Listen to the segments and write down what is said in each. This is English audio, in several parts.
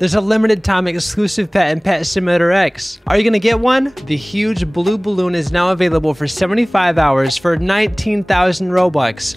There's a limited time exclusive pet in Pet Simulator X. Are you gonna get one? The huge blue balloon is now available for 75 hours for 19,000 Robux.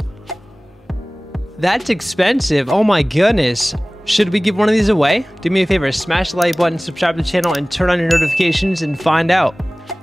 That's expensive. Oh my goodness. Should we give one of these away? Do me a favor, smash the like button, subscribe to the channel, and turn on your notifications and find out.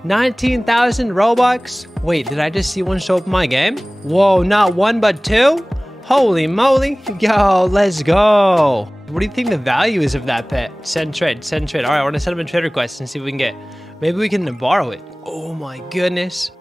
19,000 Robux? Wait, did I just see one show up in my game? Whoa, not one but two? Holy moly. Yo, let's go. What do you think the value is of that pet? Send trade, send trade. All right, I want to send him a trade request and see if we can get, maybe we can borrow it. Oh my goodness.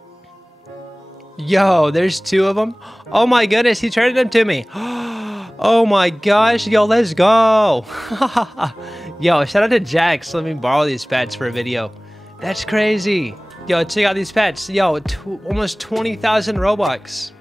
Yo, there's two of them. Oh my goodness, he traded them to me. Oh my gosh, yo, let's go. yo, shout out to Jax. Let me borrow these pets for a video. That's crazy. Yo, check out these pets. Yo, almost 20,000 Robux.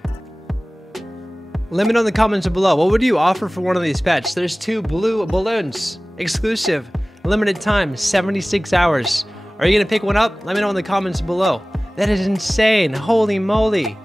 Let me know in the comments below. What would you offer for one of these pets? There's two blue balloons. Exclusive. Limited time. 76 hours. Are you to pick one up? Let me know in the comments below. That is insane. Holy moly.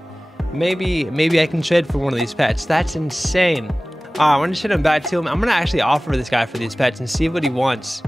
Maybe, maybe I can trade for one of these pets. That's insane. Uh, I'm going to send him back to him. I'm to actually offer this guy for these pets and see what he wants.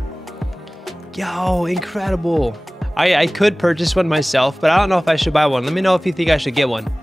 Yo, incredible. I, I could purchase one myself, but I don't know if I should buy one. Let me know if you think I should get one.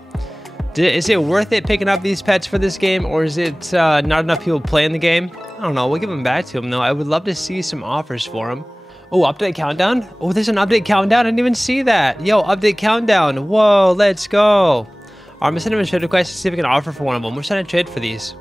Is it worth it picking up these pets for this game, or is it uh, not enough people playing the game? I don't know. We'll give them back to him, though. I would love to see some offers for them. Oh, update countdown? Oh, there's an update countdown. I didn't even see that. Yo, update countdown. Whoa, let's go. I'm to send him a trade request to see if we can offer for one of them. We're trying to trade for these.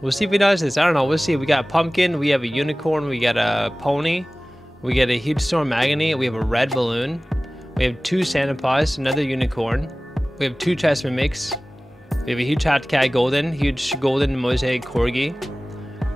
We'll see if he does this. I don't know. We'll see. We got a pumpkin. We have a unicorn. We got a pony. We get a huge storm agony. We have a red balloon. We have two Santa Paws, another unicorn. We have two chest mimics. We have a huge cat golden, huge golden mosaic corgi,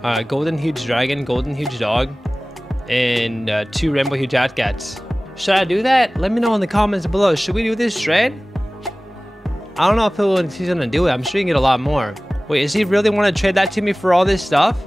uh, golden huge dragon, golden huge dog, and uh, two rainbow huge hacked cats. Should I do that? Let me know in the comments below. Should we do this trade? I don't know if he's gonna do it. I'm sure you can get a lot more. Wait, is he really want to trade that to me for all this stuff?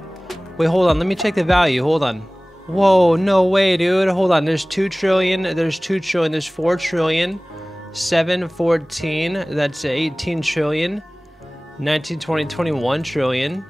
Wait, hold on. Let me check the value. Hold on. Whoa, no way, dude. Hold on. There's 2 trillion. There's 2 trillion. There's 4 trillion. 7, 14, that's 18 trillion, 19, 20, 21 trillion,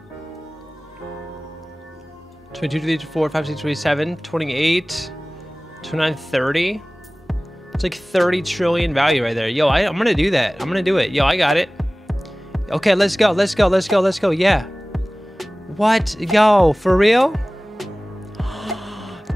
22, 23, 24, 5, 6, 27, 28, 29, 30. It's like 30 trillion value right there. Yo, I, I'm gonna do that. I'm gonna do it. Yo, I got it. Okay, let's go, let's go, let's go, let's go. Yeah. What? Yo, for real?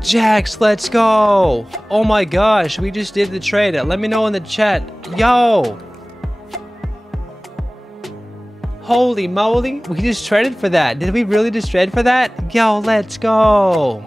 Jax, let's go. Oh my gosh, we just did the trade. Let me know in the chat. Yo. Holy moly, we just traded for that. Did we really just trade for that? Yo, let's go.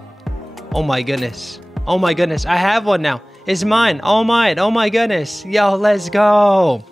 Oh my goodness. Oh my goodness, I have one now. It's mine. Oh my, oh my goodness. Yo, let's go.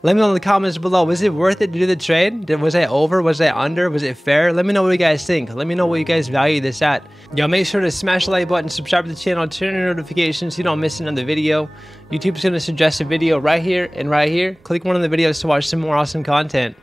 Let me know in the comments below. Was it worth it to do the trade? Was it over? Was it under? Was it fair? Let me know what you guys think. Let me know what you guys value this at. Y'all make sure to smash the like button, subscribe to the channel, turn on notifications so you don't miss another video. YouTube's going to suggest a video right here and right here. Click one of the videos to watch some more awesome content.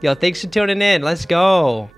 Yo, thanks for tuning in. Let's go.